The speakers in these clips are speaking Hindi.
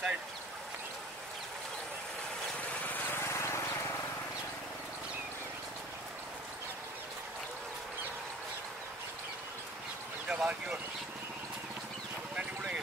साइड। उतना नहीं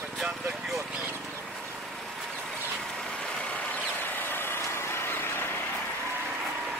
पंजाब तक की ओर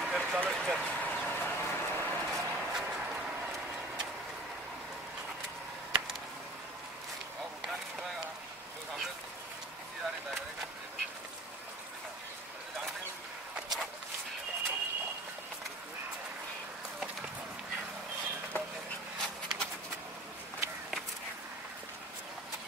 इधर चलो इधर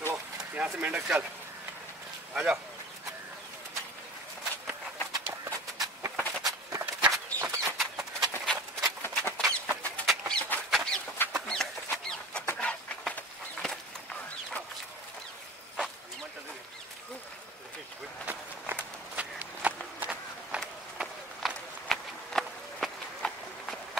चलो यहाँ से मेंढक चल। आ जाओ।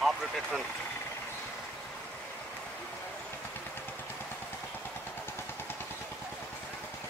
Half rotate front.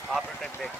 Half rotate back.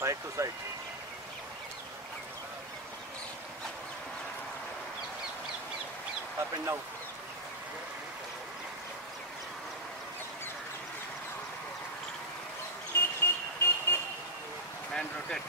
Side to side. Up and down. And rotate.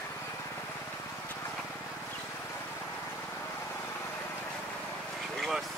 Reverse.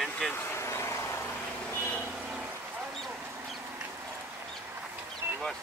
And change. Reverse.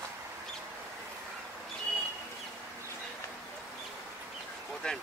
Both end.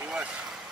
Reverse.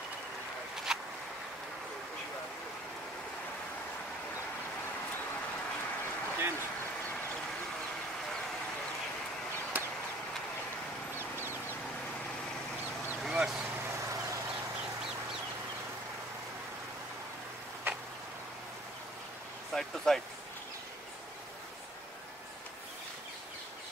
side to side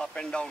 up and down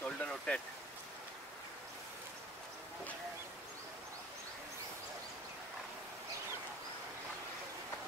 shoulder rotate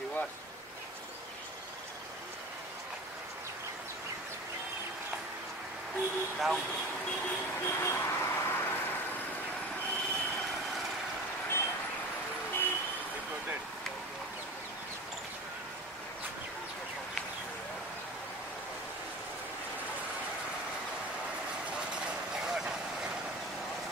reverse down Thank you.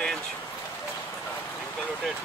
rotate rotate.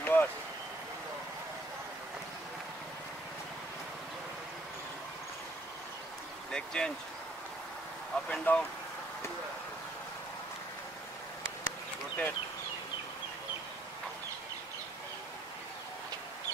Reverse. Leg change up and down. Rotate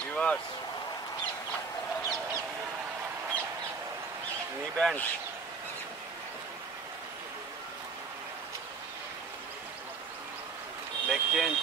reverse knee bend leg change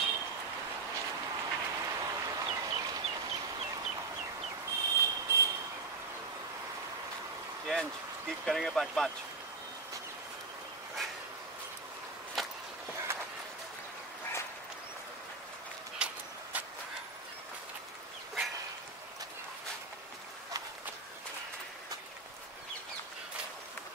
change step करेंगे पाँच पाँच